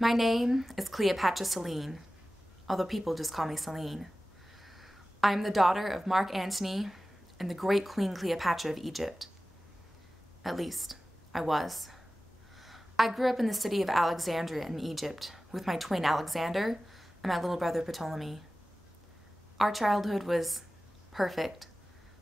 My name is Cleopatra Selene, although people just call me Selene. I am the daughter of Mark Antony and the great Queen Cleopatra of Egypt. At least, I was. I grew up in the city of Alexandria in Egypt with my twin Alexander and my little brother Ptolemy. Our childhood was perfect,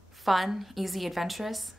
fun, easy, adventurous,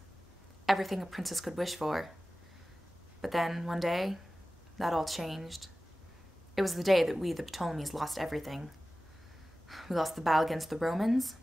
everything a princess could wish for. But then, one day, that all changed. It was the day that we, the Ptolemies, lost everything. We lost the battle against the Romans,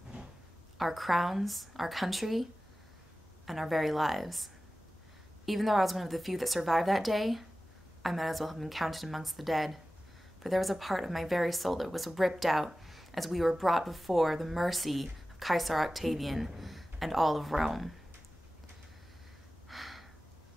our crowns, our country, and our very lives. Even though I was one of the few that survived that day, I might as well have been counted amongst the dead, for there was a part of my very soul that was ripped out as we were brought before the mercy of Caesar Octavian and all of Rome.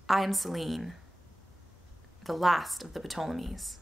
I am Selene, the last of the Ptolemies,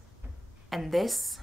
and this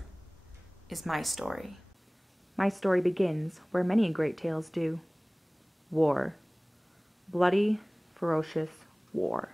is my story. My story begins where many great tales do war. Bloody, ferocious war.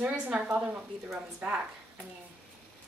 There's no reason our father won't beat the Romans back. I mean,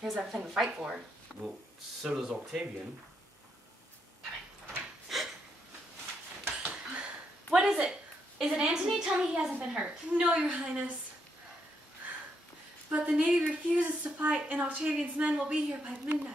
he has everything to fight for. Well, so does Octavian. What is it? Is it Antony? Tell me he hasn't been hurt. No, Your Highness. But the Navy refuses to fight, and Octavian's men will be here by midnight.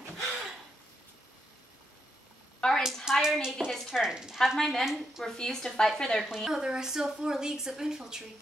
Our entire navy has turned. Have my men refused to fight for their queen? No, there are still four leagues of infantry.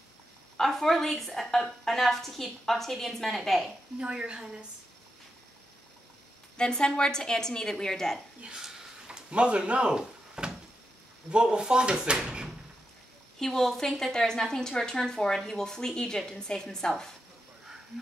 Are four leagues uh, uh, enough to keep Octavian's men at bay? No, Your Highness. Then send word to Antony that we are dead. Mother, no! What will father think? He will think that there is nothing to return for, and he will flee Egypt and save himself.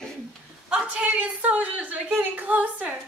Octavian's soldiers are getting closer.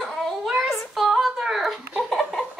Oh, where's father?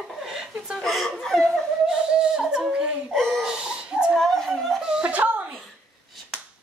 It's okay. Shh, it's okay. Shh, it's okay. Ptolemy!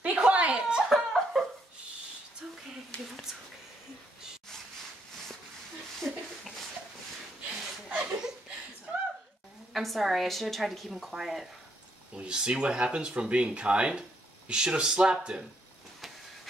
Be quiet! Shh, It's okay. It's okay. I'm sorry, I should have tried to keep him quiet. Well, you see what happens from being kind? You should have slapped him.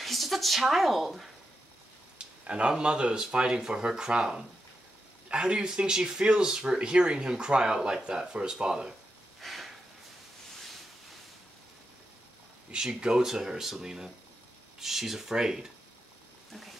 He's just a child. And our mother is fighting for her crown. How do you think she feels for hearing him cry out like that for his father? You should go to her, Selena. She's afraid. Okay.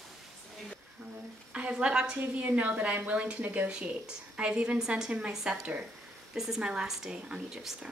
I have let Octavian know that I am willing to negotiate. I have even sent him my scepter. This is my last day on Egypt's throne.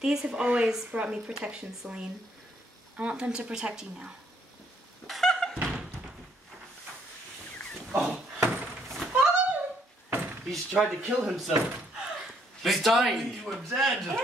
These have always brought me protection, Selene. I want them to protect you now. He's tried to kill himself. He's dying. You were dead. Antony!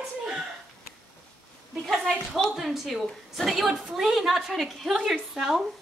Because I told them to, so that you would flee, not try to kill yourself.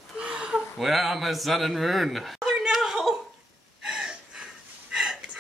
Where are my sun and moon? Mother, no.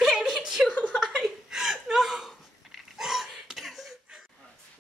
I need you alive. No.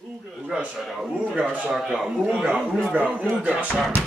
Ooga shaka, ooga shaka, ooga, ooga, ooga shaka.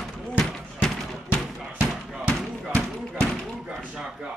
Ooga, ooga, ooga shaka.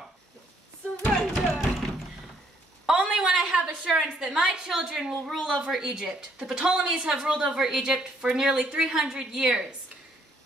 Only when I have assurance that my children will rule over Egypt. The Ptolemies have ruled over Egypt for nearly 300 years.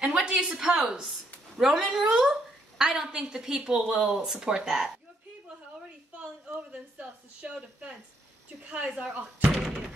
And what do you suppose? Roman rule? I don't think the people will support that. Your people have already fallen over themselves to show defense to Caesar Octavian.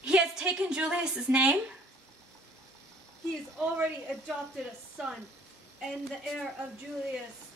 He has taken Julius's name? He has already adopted a son and the heir of Julius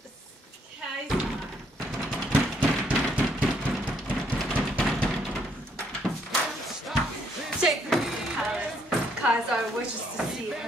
Caesar. Palace. Caesar wishes to see her.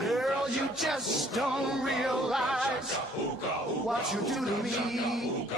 Girl, you just don't realize what you do to me.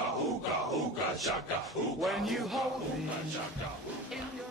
When you hold me in your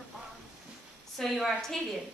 So you are Octavian.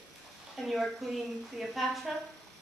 And you are Queen Cleopatra?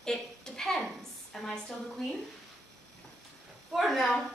It depends. Am I still the queen? For now.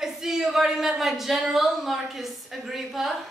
I see you've already met my general, Marcus Agrippa.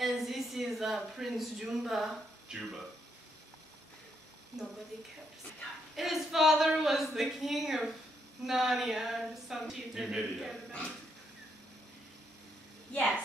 And this is uh, Prince Jumba. Juba. Nobody cares. His father was the king of Narnia or something. Numidia. Yes.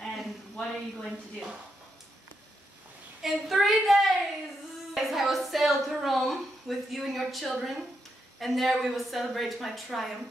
And what are you going to do? In three days, I will sail to Rome with you and your children, and there we will celebrate my triumph.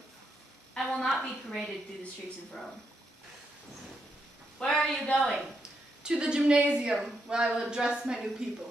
I will not be paraded through the streets of Rome. Where are you going? To the gymnasium, where I will address my new people.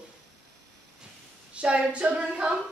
Shall your children come?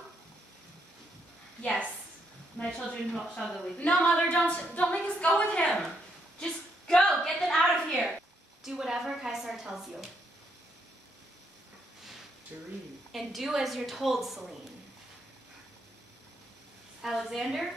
Yes. My children will- shall go with you. No, Mother, don't, don't make us go with him. Just go! Get them out of here! Do whatever Caesar tells you. And do as you're told, Selene. Alexander,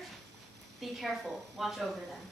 be careful. Watch over them.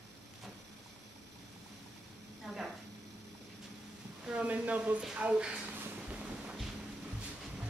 Now go. Roman nobles out.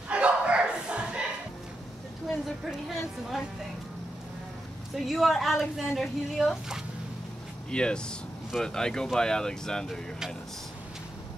I go first! The twins are pretty handsome, aren't they? So you are Alexander Helios? Yes, but I go by Alexander, Your Highness.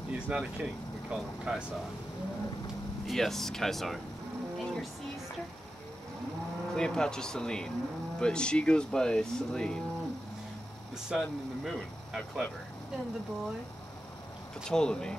He's not a king. We call him Caesar. Yes, Caesar. And your sister? Cleopatra Selene, but she goes by Selene. The sun and the moon. How clever. And the boy? Ptolemy.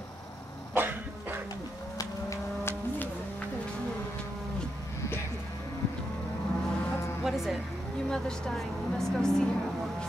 What is it? Your mother's dying. You must go see her at once.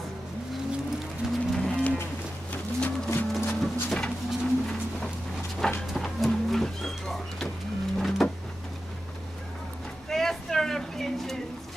Faster, pigeons!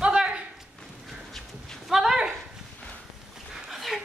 Mother! Mother! Mother!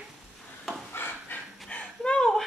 No!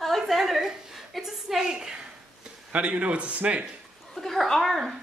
Alexander, it's a snake. How do you know it's a snake? Look at her arm.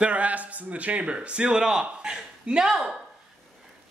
There are asps in the chamber. Seal it off. No!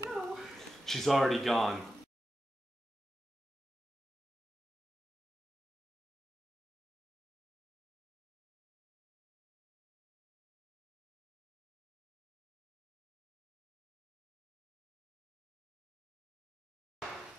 No. She's already gone.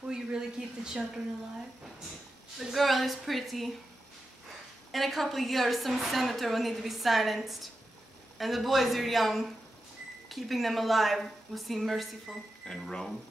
Will you really keep the children alive? The girl is pretty. In a couple years, some senator will need to be silenced. And the boys are young. Keeping them alive will seem merciful. And Rome?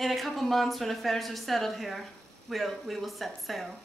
In a couple months, when affairs are settled here, we'll, we will set sail.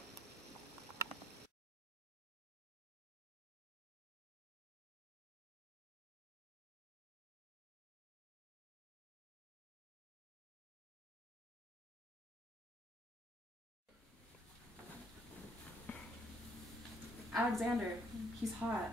Alexander, he's hot.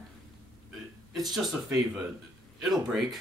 It's just a favor. It'll break.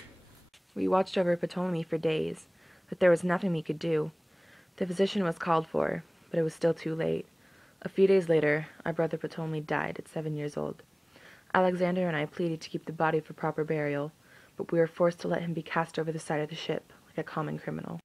We watched over Ptolemy for days, but there was nothing we could do. The physician was called for, but it was still too late. A few days later, our brother Ptolemy died at seven years old. Alexander and I pleaded to keep the body for proper burial, but we were forced to let him be cast over the side of the ship like a common criminal.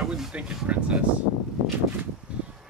I wouldn't think it, princess.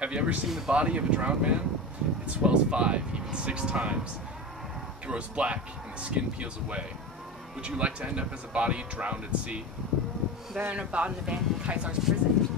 Have you ever seen the body of a drowned man? It swells five, even six times. It grows black and the skin peels away. Would you like to end up as a body drowned at sea? Then about an abandoned Caesar's prison.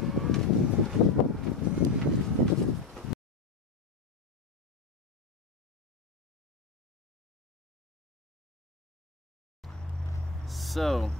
So,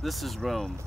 this is Rome.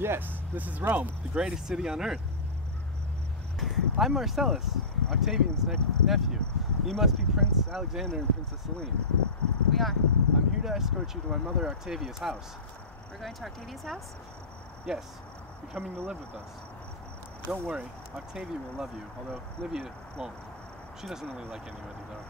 Yes, this is Rome, the greatest city on earth. I'm Marcellus, Octavian's ne- nephew. You must be Prince Alexander and Princess Selene. We are. I'm here to escort you to my mother Octavia's house. We're going to Octavia's house? Yes, you're coming to live with us. Don't worry, Octavia will love you, although Livia won't. She doesn't really like anybody though.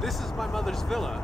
This is my mother's villa.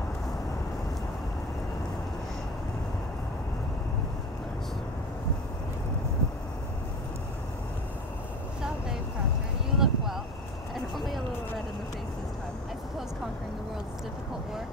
Salve, Pater. You look well. And only a little red in the face this time. I suppose conquering the world is difficult work.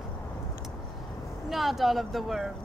Not all of the world.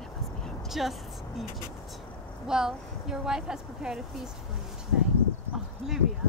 Just Egypt. Well, your wife has prepared a feast for you tonight. Oh, Livia.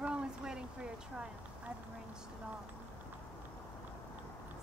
Rome is waiting for your triumph. I've arranged it all.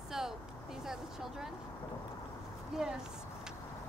So, these are the children? Yes.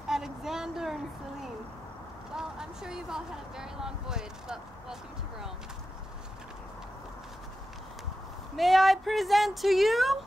Alexander and Selene. Well, I'm sure you've all had a very long voyage, but welcome to Rome. May I present to you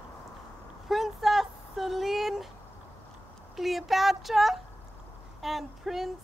Princess Selene Cleopatra and Prince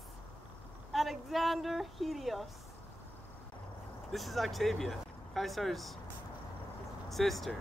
Alexander Helios. This is Octavia, Caesar's sister.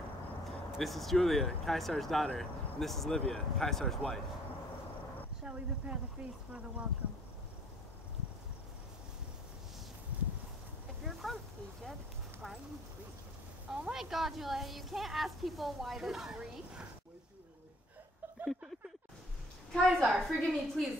This is Julia, Caesar's daughter. And this is Livia, Caesar's wife. Shall we prepare the feast for the welcome? If you're from Egypt, why are you Greek? Oh my god, Julia, you can't ask people why they're Greek. Kaiser, forgive me, please.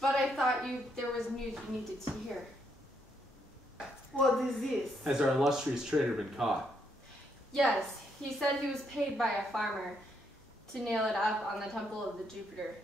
But I thought you there was news you needed to hear. What is this? Has our illustrious trader been caught? Yes, he said he was paid by a farmer to nail it up on the temple of the Jupiter.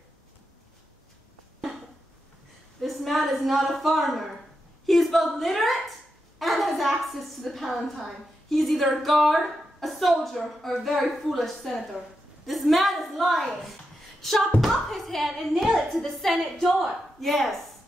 This man is not a farmer. He is both literate and has access to the Palatine. He is either a guard, a soldier, or a very foolish senator. This man is lying. Chop off his hand and nail it to the Senate door. Yes.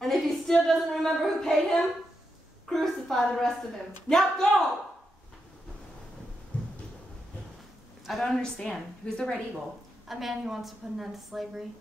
And if he still doesn't remember who paid him, crucify the rest of him. Now go! I don't understand. Who's the Red Eagle? A man who wants to put an end to slavery.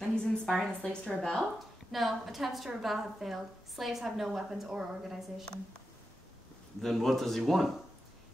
Then he's inspiring the slaves to rebel? No, attempts to rebel have failed. Slaves have no weapons or organization. Then what does he want?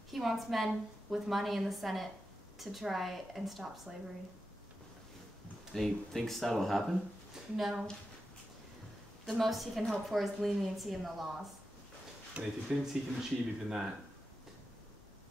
He wants men with money in the Senate to try and stop slavery. And he thinks that'll happen? No. The most he can hope for is leniency in the laws. And if he thinks he can achieve even that,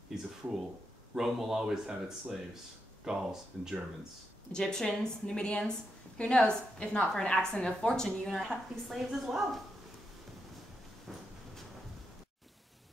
he's a fool. Rome will always have its slaves, Gauls and Germans. Egyptians, Numidians. Who knows? If not for an accident of fortune, you're gonna have to be slaves as well.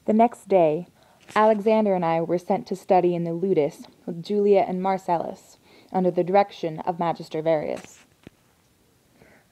The next day, Alexander and I were sent to study in the Ludus with Julia and Marcellus under the direction of Magister Varius.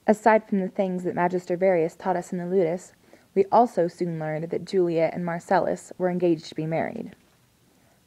Aside from the things that Magister Varius taught us in the Ludus, we also soon learned that Julia and Marcellus were engaged to be married.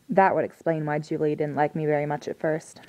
That would explain why Julia didn't like me very much at first.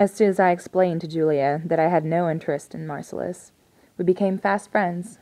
As soon as I explained to Julia that I had no interest in Marcellus, we became fast friends,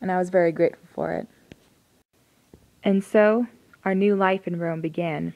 and I was very grateful for it. And so, our new life in Rome began.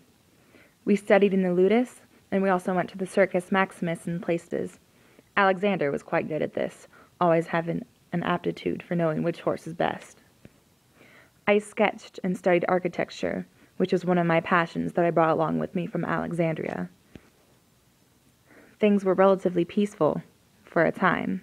We studied in the Ludus, and we also went to the Circus Maximus and Places. Alexander was quite good at this, always having an aptitude for knowing which horse is best. I sketched and studied architecture, which was one of my passions that I brought along with me from Alexandria. Things were relatively peaceful for a time.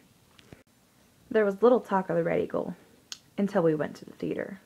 There was little talk of the Red Eagle until we went to the theater.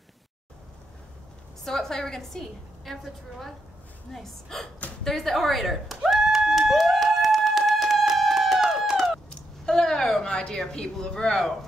So what play are we gonna see? Amphitruo. Nice. There's the orator. Hello, my dear people of Rome.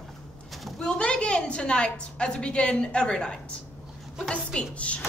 We'll begin tonight, as we begin every night, with a speech.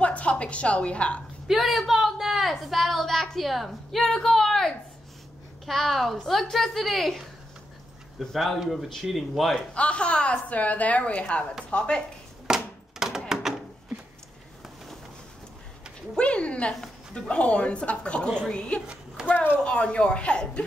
What topic shall we have? Beauty of baldness! The battle of Actium! Unicorns! Cows! Electricity! The value of a cheating wife. Aha, sir, there we have a topic. When the horns of cocklery grow on your head,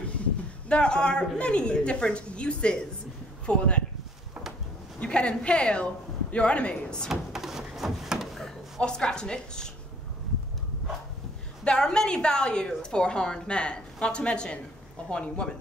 there are many different uses for them. You can impale your enemies or scratch an itch. There are many values for a horned man, not to mention a horny woman.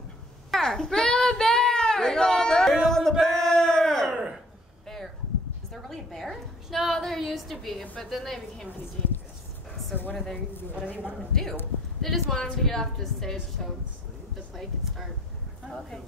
Bring on the bear! Bring on the- Bring on the bear! Bear. Is there really a bear? No, there used to be, but then they became too dangerous. So what are they? What do they want him to do? They just want him to get off the stage so the play can start. Oh, okay.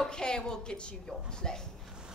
Okay. We'll get you your play.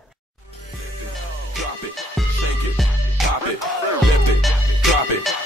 Drop it, shake it, pop it, lift it, drop it,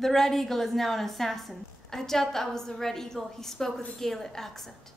The Red Eagle is now an assassin. I doubt that was the Red Eagle. He spoke with a Gaelic accent.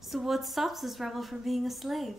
So what stops this rebel from being a slave?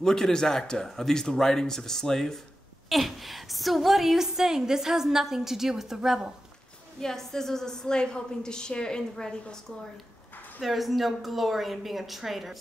Look at his acta. Uh, are these the writings of a slave? Eh, so what are you saying? This has nothing to do with the rebel. Yes, this was a slave hoping to share in the Red Eagle's glory. There is no glory in being a traitor.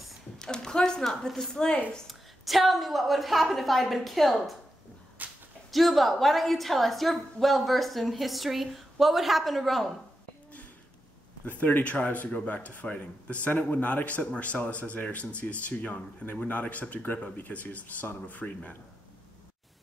Of course not, but the slaves. Tell me what would have happened if I had been killed. Juba, why don't you tell us? You're well versed in history. What would happen to Rome? The 30 tribes would go back to fighting. The Senate would not accept Marcellus as heir since he is too young, and they would not accept Agrippa because he is the son of a freedman.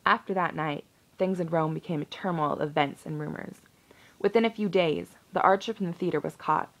After that night, things in Rome became a turmoil of events and rumors. Within a few days, the archer from the theater was caught.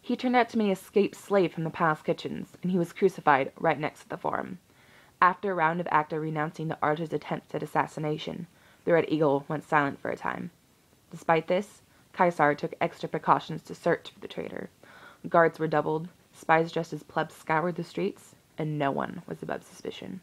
He turned out to be an escaped slave from the palace kitchens, and he was crucified right next to the forum. After a round of acta renouncing the archer's attempts at assassination, the Red Eagle went silent for a time. Despite this, Caesar took extra precautions to search for the traitor. Guards were doubled, spies dressed as plebs scoured the streets, and no one was above suspicion.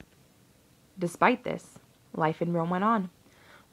Despite this, life in Rome went on.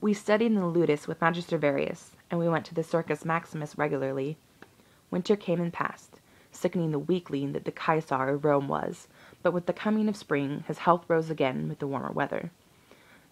We studied in the Ludus with Magister Varius, and we went to the Circus Maximus regularly. Winter came and passed, sickening the weakling that the Caesar of Rome was, but with the coming of spring his health rose again with the warmer weather.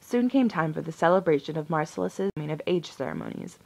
Soon came time for the celebration of Marcellus's coming of age ceremonies.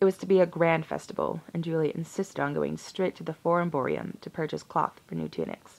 It was to be a grand festival, and Julia insisted on going straight to the Forum Boarium to purchase cloth for new tunics.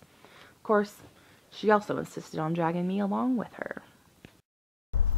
Of course, she also insisted on dragging me along with her.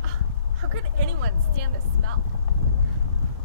How could anyone stand the smell?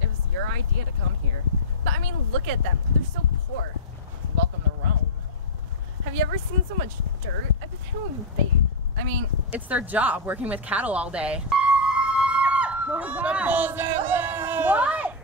It was your idea to come here. But I mean, look at them. They're so poor. Welcome to Rome. Have you ever seen so much dirt? I bet they don't even bathe. I mean, it's their job working with cattle all day. What was that? What?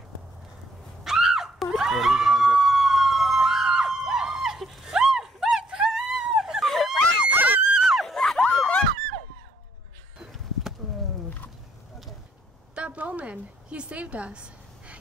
That bowman, he saved us.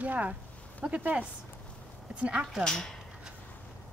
Yeah. Look at this. It's an actum.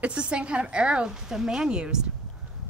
It's the same kind of arrow that the man used.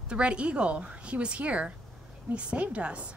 The red eagle. He was here. And he saved us.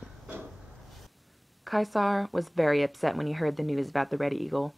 Caesar was very upset when he heard the news about the Red Eagle.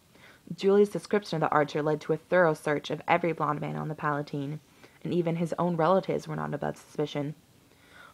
Julie's description of the archer led to a thorough search of every blond man on the Palatine, and even his own relatives were not above suspicion.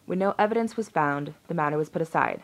When no evidence was found, the matter was put aside.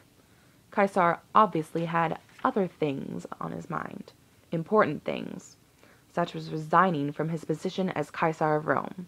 Caesar obviously had other things on his mind, important things, such as resigning from his position as Caesar of Rome,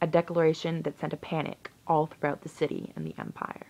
a declaration that sent a panic all throughout the city and the empire.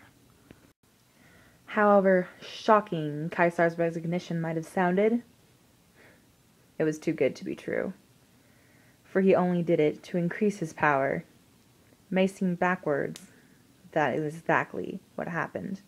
However shocking Caesar's resignation might have sounded, it was too good to be true. For he only did it to increase his power. May seem backwards, that is exactly what happened.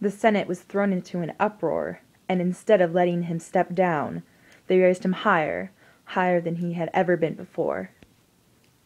The Senate was thrown into an uproar, and instead of letting him step down, they raised him higher, higher than he had ever been before.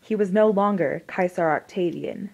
He was no longer Caesar Octavian,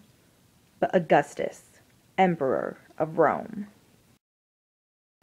but Augustus, Emperor of Rome.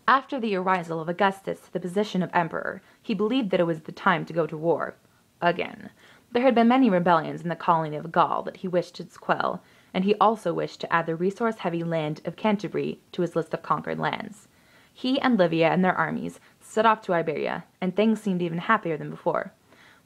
After the arisal of Augustus to the position of emperor, he believed that it was the time to go to war. Again. There had been many rebellions in the colony of Gaul that he wished to quell, and he also wished to add the resource heavy land of Cantabria to his list of conquered lands. He and Livia and their armies set off to Iberia, and things seemed even happier than before.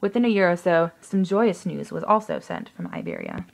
Within a year or so, some joyous news was also sent from Iberia.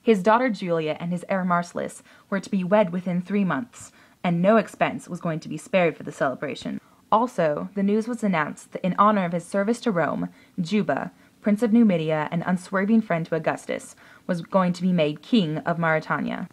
His daughter Julia and his heir Marcellus were to be wed within three months, and no expense was going to be spared for the celebration. Also, the news was announced that in honor of his service to Rome, Juba, Prince of Numidia and unswerving friend to Augustus, was going to be made King of Mauretania.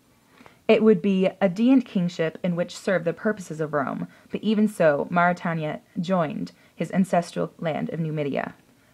It would be a deant kingship in which served the purposes of Rome, but even so, Mauretania joined his ancestral land of Numidia.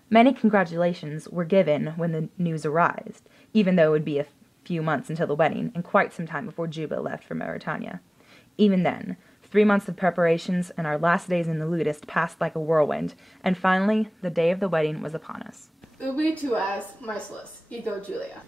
Many congratulations were given when the news arrived, even though it would be a few months until the wedding, and quite some time before Juba left for Mauretania. Even then, three months of preparations and our last days in the Ludist passed like a whirlwind, and finally, the day of the wedding was upon us. Ubi tu as Marcellus, ego Julia.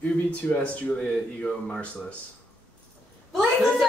Ubi tu es Julia ego Marcellus. Felicity!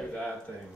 Do that thing.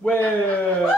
Well.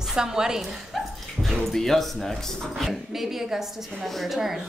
Some wedding. It'll be us next. Maybe Augustus will never return.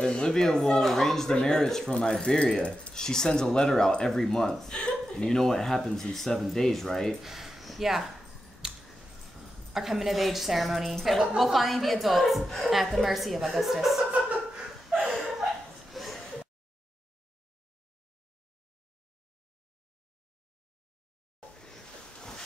Then Livia will arrange the marriage from Iberia. She sends a letter out every month. And you know what happens in seven days, right? Yeah. Our coming of age ceremony. Okay, we'll, we'll finally be adults at the mercy of Augustus.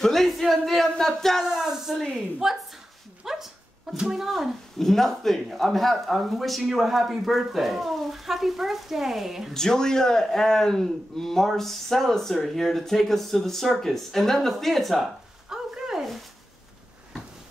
Felicia Diem Natalam, Selene! What's what? What's going on? Nothing. I'm ha- I'm wishing you a happy birthday. Oh, happy birthday. Julia and Marcellus are here to take us to the circus and then the theater. Oh, good.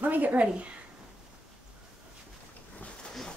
Let me get ready.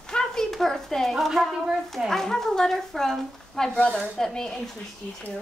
Happy birthday. Oh, happy birthday. I have a letter from my brother that may interest you too.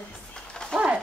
What?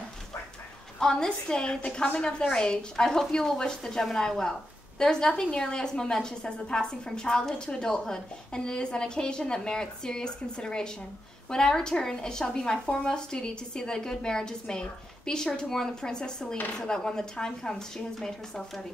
On this day, the coming of their age, I hope you will wish the Gemini well. There is nothing nearly as momentous as the passing from childhood to adulthood, and it is an occasion that merits serious consideration. When I return, it shall be my foremost duty to see that a good marriage is made. Be sure to warn the Princess Selene so that when the time comes, she has made herself ready.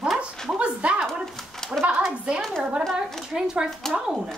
What? What was that? What, what about Alexander? What about returning to our throne?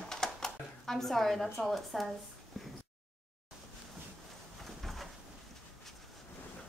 I'm sorry, that's all it says.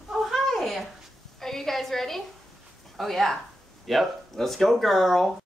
Oh, hi. Are you guys ready? Oh, yeah. Yep, let's go, girl.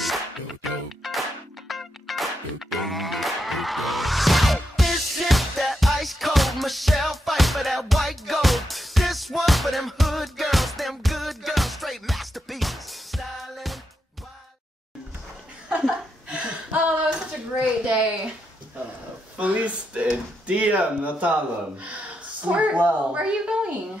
Diem Natalam. Sleep Where, well. where are you going?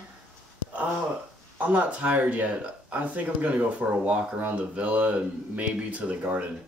Uh, I'm not tired yet. I think I'm gonna go for a walk around the villa and maybe to the garden.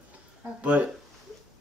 But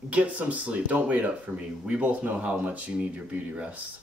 get some sleep. Don't wait up for me. We both know how much you need your beauty rest.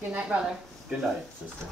Good night, brother. Good night, sister.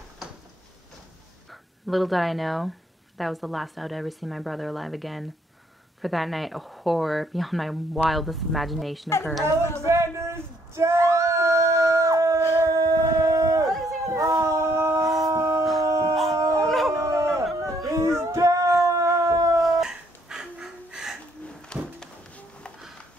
Little did I know, that was the last I would ever see my brother alive again. For that night, a horror beyond my wildest imagination occurred. Alexander's dead! He's dead! Do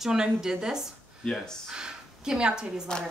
you want to know who did this? Yes. Give me Octavia's letter.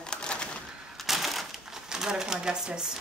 letter from Augustus.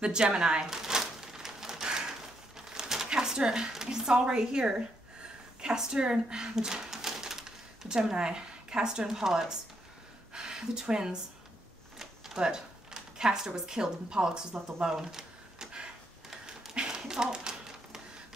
The Gemini. Castor, it's all right here. Castor and the, Ge- the Gemini, Castor and Pollux, the twins. But Castor was killed and Pollux was left alone. It's all.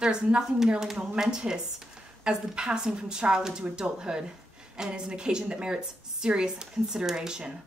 There's nothing nearly momentous as the passing from childhood to adulthood, and it is an occasion that merits serious consideration.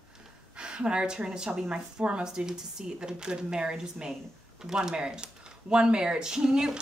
When I return, it shall be my foremost duty to see that a good marriage is made. One marriage. One marriage. He knew.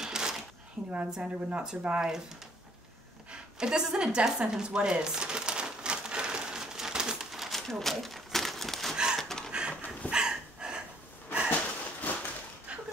He knew Alexander would not survive. If this isn't a death sentence, what is? Just go away.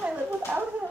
I live without him?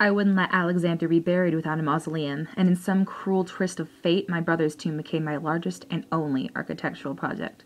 I wouldn't let Alexander be buried without a mausoleum, and in some cruel twist of fate, my brother's tomb became my largest and only architectural project.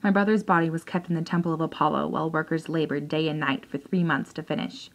My brother's body was kept in the Temple of Apollo while workers labored day and night for three months to finish.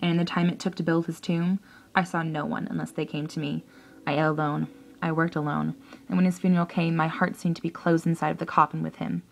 And in the time it took to build his tomb, I saw no one unless they came to me. I ate alone. I worked alone. And when his funeral came, my heart seemed to be closed inside of the coffin with him.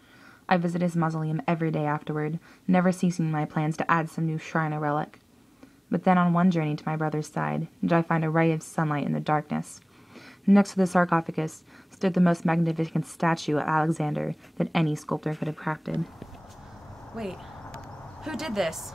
I visited his mausoleum every day afterward, never ceasing my plans to add some new shrine or relic. But then on one journey to my brother's side, did I find a ray of sunlight in the darkness. Next to the sarcophagus stood the most magnificent statue of Alexander that any sculptor could have crafted. Wait, who did this?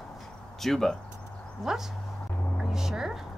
Juba. What? Are you sure?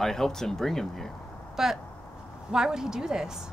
I helped him bring him here. But why would he do this?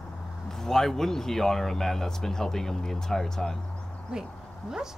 Why wouldn't he honor a man that's been helping him the entire time? Wait, what?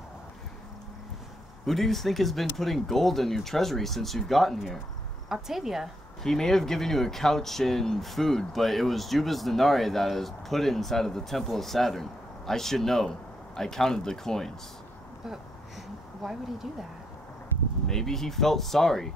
Who do you think has been putting gold in your treasury since you've gotten here? Octavia. He may have given you a couch and food, but it was Juba's denarii that is put inside of the Temple of Saturn. I should know. I counted the coins. But why would he do that? Maybe he felt sorry.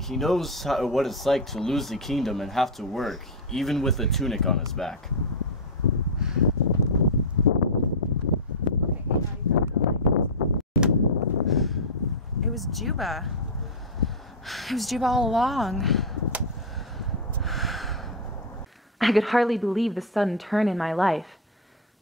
He knows how, what it's like to lose the kingdom and have to work, even with a tunic on his back. It was Juba. It was Juba all along. I could hardly believe the sudden turn in my life.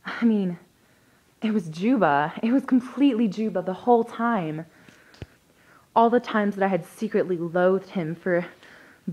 I mean, it was Juba. It was completely Juba the whole time. All the times that I had secretly loathed him for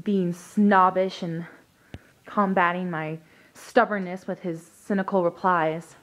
being snobbish and combating my stubbornness with his cynical replies.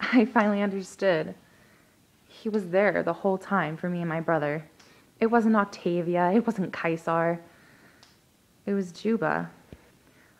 I finally understood. He was there the whole time for me and my brother. It wasn't Octavia, it wasn't Caesar. It was Juba.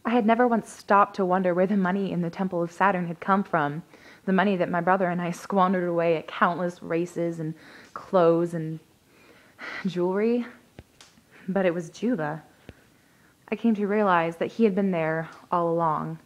I had never once stopped to wonder where the money in the Temple of Saturn had come from. The money that my brother and I squandered away at countless races and clothes and jewelry. But it was Juba. I came to realize that he had been there all along.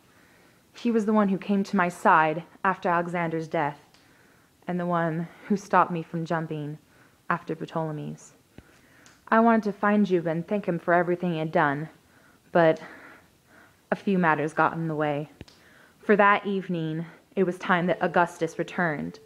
He was the one who came to my side after Alexander's death, and the one who stopped me from jumping after Ptolemy's. I wanted to find Juba and thank him for everything he had done, but a few matters got in the way. For that evening, it was time that Augustus returned.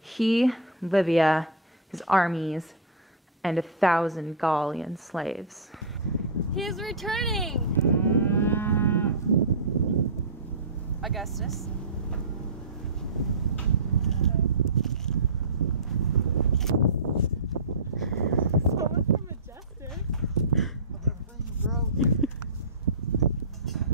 He, Livia, his armies, and a thousand Gallian slaves. He is returning! Augustus.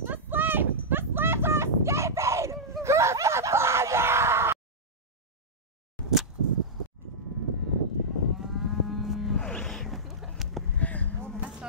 The slave! The slaves are escaping! Crucify them!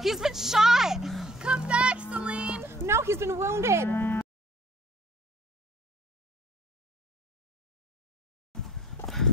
He's been shot! Come back, Selene! No, he's been wounded!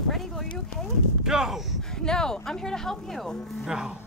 Red Eagle, are you okay? Go! No, I'm here to help you. No.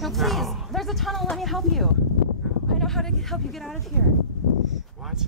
No, please. There's a tunnel. Let me help you. No. I know how to help you get out of here. What?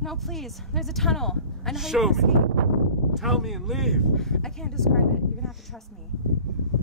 No, please. There's a tunnel. I know how Show you can me. escape. Tell me and leave. I can't describe it. You're gonna have to trust me.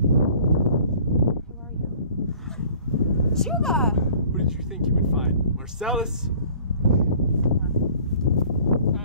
Who are you? Juba! Who did you think you would find? Marcellus?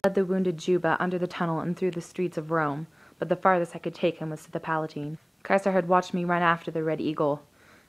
led the wounded Juba under the tunnel and through the streets of Rome, but the farthest I could take him was to the Palatine. Caesar had watched me run after the Red Eagle,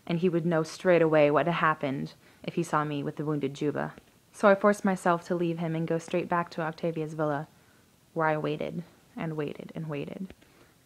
and he would know straight away what had happened if he saw me with the wounded Juba. So I forced myself to leave him and go straight back to Octavia's villa, where I waited and waited and waited.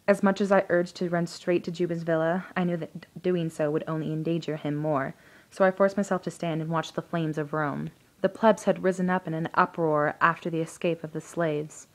As much as I urged to run straight to Juba's villa, I knew that doing so would only endanger him more, so I forced myself to stand and watch the flames of Rome. The plebs had risen up in an uproar after the escape of the slaves,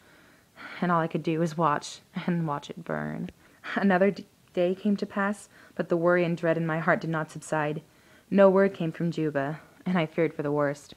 and all I could do was watch and watch it burn. Another day came to pass, but the worry and dread in my heart did not subside. No word came from Juba, and I feared for the worst.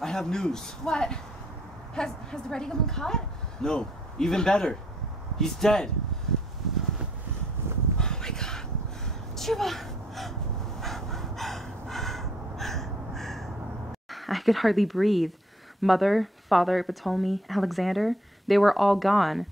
I have news. What? Has has the Red been caught? No, even better. He's dead. Oh my god. Juba! I could hardly breathe. Mother, father, Ptolemy, Alexander, they were all gone.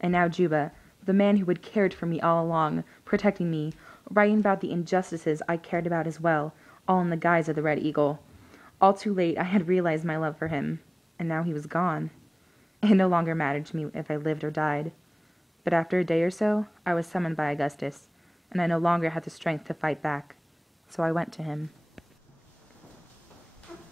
And now Juba, the man who had cared for me all along, protecting me, writing about the injustices I cared about as well, all in the guise of the Red Eagle. All too late, I had realized my love for him, and now he was gone. It no longer mattered to me if I lived or died. But after a day or so, I was summoned by Augustus, and I no longer had the strength to fight back. So I went to him.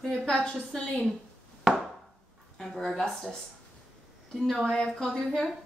Cleopatra Selene. Emperor Augustus. Do you know why I've called you here?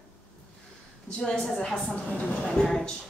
Julia says it has something to do with my marriage.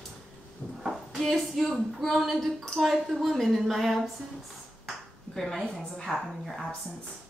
Yes, you've grown into quite the woman in my absence. A great many things have happened in your absence.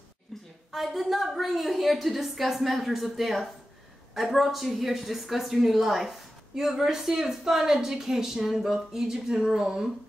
I did not bring you here to discuss matters of death. I brought you here to discuss your new life. You have received fine education in both Egypt and Rome,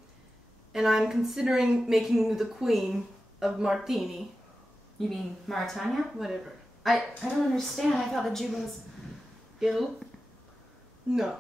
and I'm considering making you the queen of Martini. You mean Mauretania? Whatever. I, I don't understand. I thought the Jew was ill. No.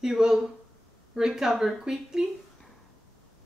He will recover quickly.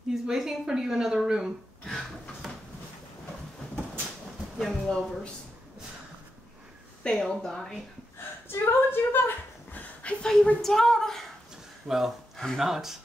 He's waiting for you in another room. Young lovers. They all die. Juba, Juba! I thought you were dead. Well, I'm not.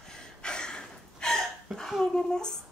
Oh my goodness.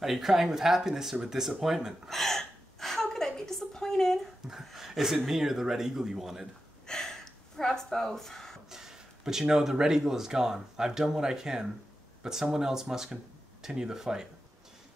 Are you crying with happiness or with disappointment? How could I be disappointed? Is it me or the red eagle you wanted? Perhaps both. But you know, the red eagle is gone. I've done what I can, but someone else must continue the fight.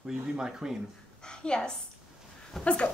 Will you be my queen? Yes. Let's go.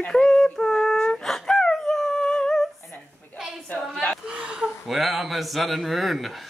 A creeper. There he is. And then we go. Hey, so, so Where are my sun and moon?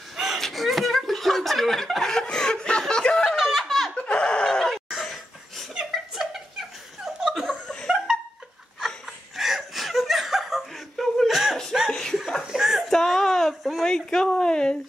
Stop! Oh my gosh.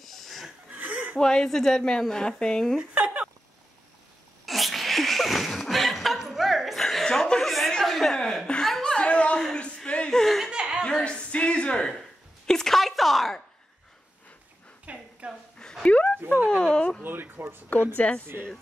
Why is the dead man laughing? That's worse. Don't look at anything then! I Sail off into space! You're Caesar! He's Caesar. Okay, go. Beautiful. Goddesses.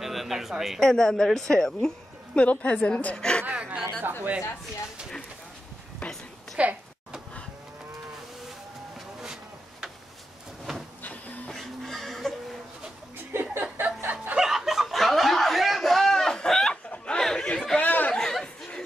And then there's me. And then there's him. Little peasant. Okay.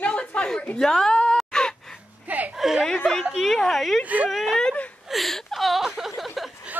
No, it's fine. We're Yeah! Okay. Hey Vicky, how you doing? Oh.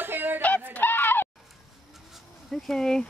Okay, they're done. They're done. Okay.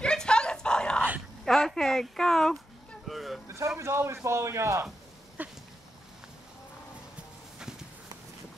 Your tongue is falling off. Okay, go. The tongue is always falling off.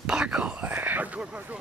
Parkour. Parkour, parkour.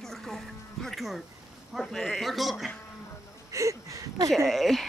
Parkour. Parkour. Parkour. Okay.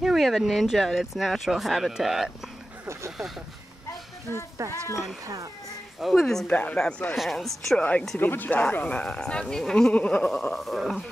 Here we have a ninja at its natural habitat. His Batman pants. With his Batman pants, trying to be Batman.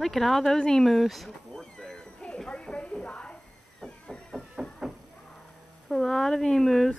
Look at all those emus. A lot of emus.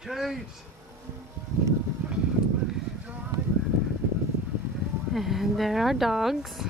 Kate! And there are dogs.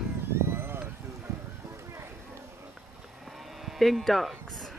Big dogs.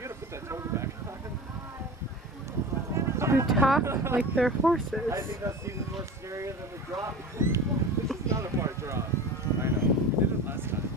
Who talk like they're horses. I think that season's more scarier than the drop. This is not a part drop. I know. We did it last time.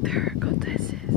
There are goddesses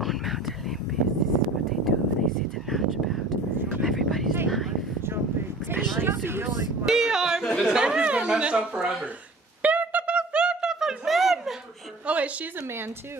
on Mount Olympus. This is what they do. They sit and lounge about everybody's life, especially Zeus. We are The tongue has been messed men. up forever. Oh wait, she's a man too.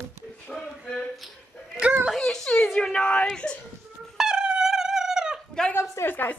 Girl, he, she's unite. We gotta go upstairs, guys.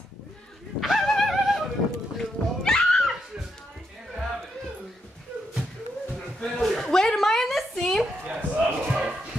Wait, am I in this scene? Yes.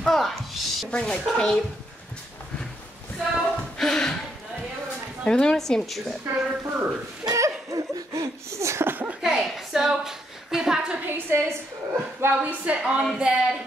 Ah, oh, sh- bring my cape. So, I really want to see him trip. Okay, so Cleopatra paces while we sit on the bed.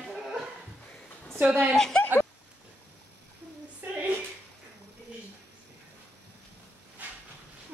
So then. Say.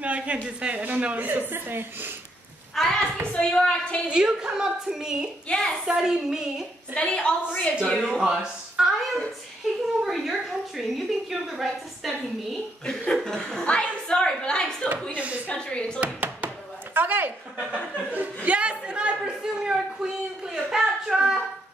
No, I can't just say it. I don't know what I'm supposed to say. I ask you, so you are Octavian. You come up to me. Yes. Study me. Study all three of Study you. us. I am taking over your country, and you think you have the right to study me? I am sorry, but I am still queen of this country until you tell me otherwise. Okay. yes, and I presume you're Queen Cleopatra.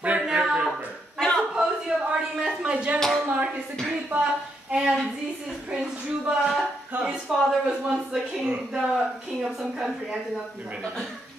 For now, I suppose you have already met my general Marcus Agrippa, and this is Prince Juba. His father was once the king, the king of some country. I do not know.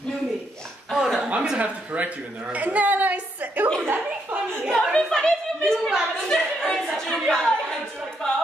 Numidia. Oh no. I'm gonna have to correct you in there, aren't And I? then I said, "Ooh, that'd be funny." That would be funny if you mispronounced mispronounced it. it. Prince Juba.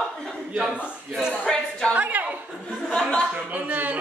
Yes. yes. Prince John. Okay. Jumbo, And then,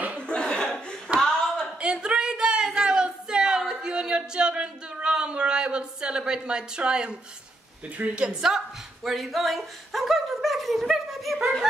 celebrate my triumph. They treat you. Gets up. Where are you going? I'm going to the balcony to read my paper. Ah.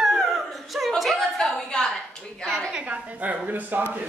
Okay, let's go. We got it. We Okay, got I it. think I got this. All right, we're gonna stalk in.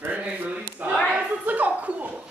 Very angrily. Stop. All right, let's look all cool.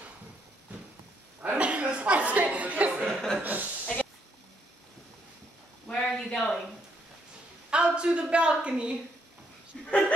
I don't think that's possible. Where are you going? Out to the balcony. Where?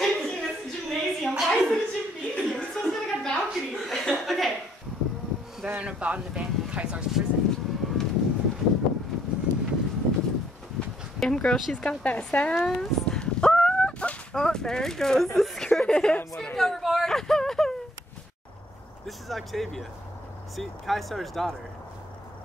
it's a gymnasium. Why is it a gymnasium? It's supposed to be like a balcony. Okay. Then about the van Kaiser's prison. Damn girl, she's got that sass. Oh, oh, oh, there goes the script. Script overboard. This is Octavia. See, Caesar's daughter.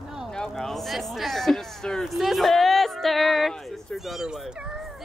No. No. Sister. Sister. Sister. Sister, daughter, wife.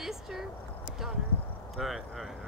Sister, daughter. All right, all right, all right, all right.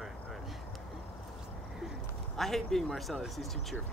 I hate being Marcellus. He's too cheerful.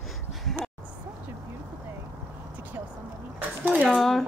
Such a beautiful day to kill somebody. Here we are.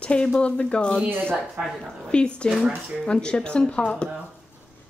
Table of the gods. You need to like find another way. Feasting your- on your chips and pop. know.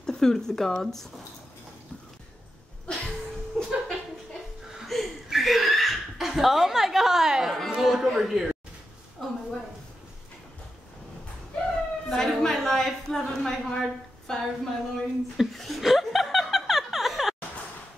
The food of the gods. oh my god! I'm gonna look over here. Oh my way. Light of my life, love of my heart, fire of my loins.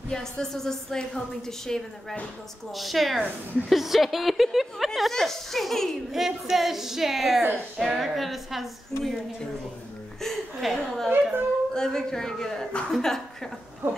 Yes, this was a slave hoping to shave in the Red Eagle's glory. Share. Shave. It says shave. It says share. It share. Erica just has weird handwriting. Okay. You're welcome. Let Victoria get a background.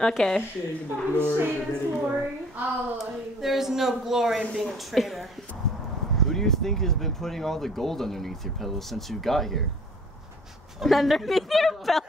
Okay. Shave its glory. There is no glory in being a traitor. Who do you think has been putting all the gold underneath your pillow since you got here? Underneath your pillow?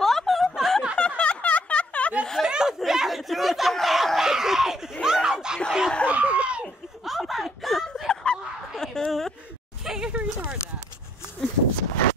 Can't you retard that?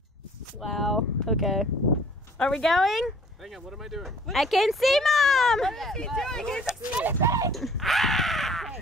wow. Okay. Are we going? Hang on, what am I doing? I can see mom. What is he doing? He's ah! escaping!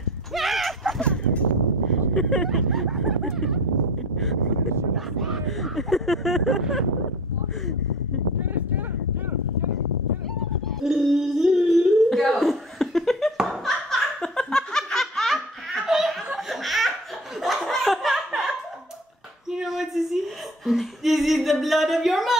Go. You know what this is? This is the blood of your mother!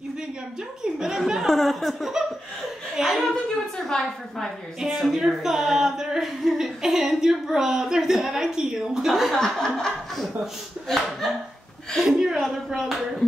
you think I'm joking, but I'm not. I don't think you would survive for five years. and still And be your very good. father and your brother that I killed. and your other brother.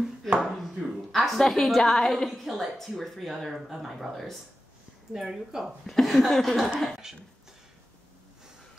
Actually, That he but died. You kill like two or three other of my brothers. There you go. Action.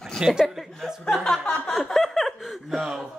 I can't do it if you mess with your hair. No.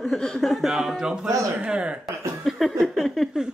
No, don't play with your hair.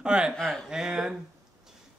Alright, alright, and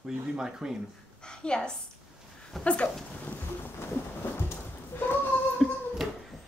will you be my queen? Yes. Let's go.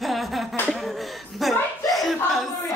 Ship has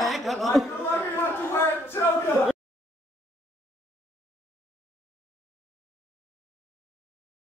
sailed.